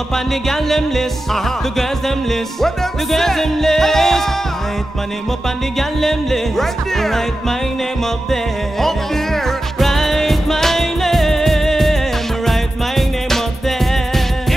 up on the gal them list. Uh-huh. The girls them list. What them the girls say? them list. Write my name up on the gal them list. Right there. Write my name up there. Up there. Write my name. Write my name up there.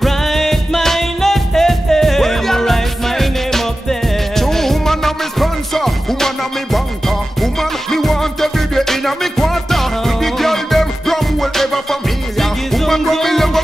Write my name. Write my say? name up there. Two woman a me sponsor, woman a me banker, woman me want every day in a me quarter. With the girl them from whatever familiar. Woman go me love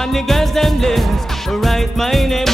on the girls them list. Write my name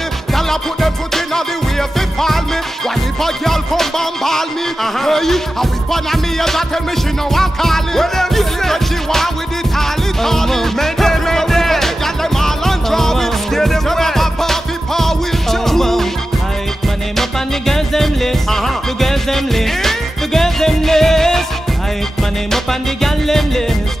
come bombard me, hey, a whip on a me as a tell me she no want call it. What them Daily say? she want with the tally tally. Uh-huh. Mayday, Everywhere we mayday. go, the gyal them all on draw it. Uh-huh. Steer them Say well. Baba Papi Pa will Oh, chew. well, write my name up on the girls them list. Uh-huh. The girls them list. Eh? The girls them list. Write my name up on the gal them list.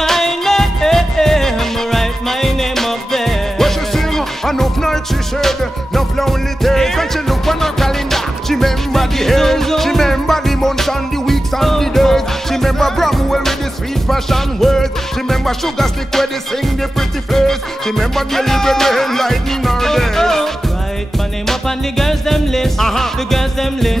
Enough night she said, enough lonely days. When she look on her calendar, she remember the years. She remember the months and the weeks and the days. She remember Bramwell with the sweet fashion words. She remember Sugar Slick where they sing the pretty phrase. She remember the bread where enlighten her days. Oh, oh. Write my name up on the girls them list. Uh-huh. The girls them list.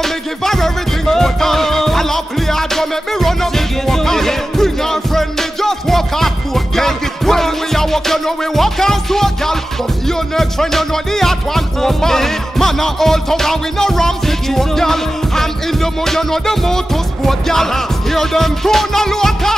Out me give her everything Oh, total. All up play hard go make me run up Ziggy, vocal. Bring her friend me just walk out poor girl. When we a walk you know we walk out so girl. But your next friend you know the hot one open. Man a old tongue and we no ram to joke girl. And in the mood you know the mood to sport girl. Hear them tune a local.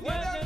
There.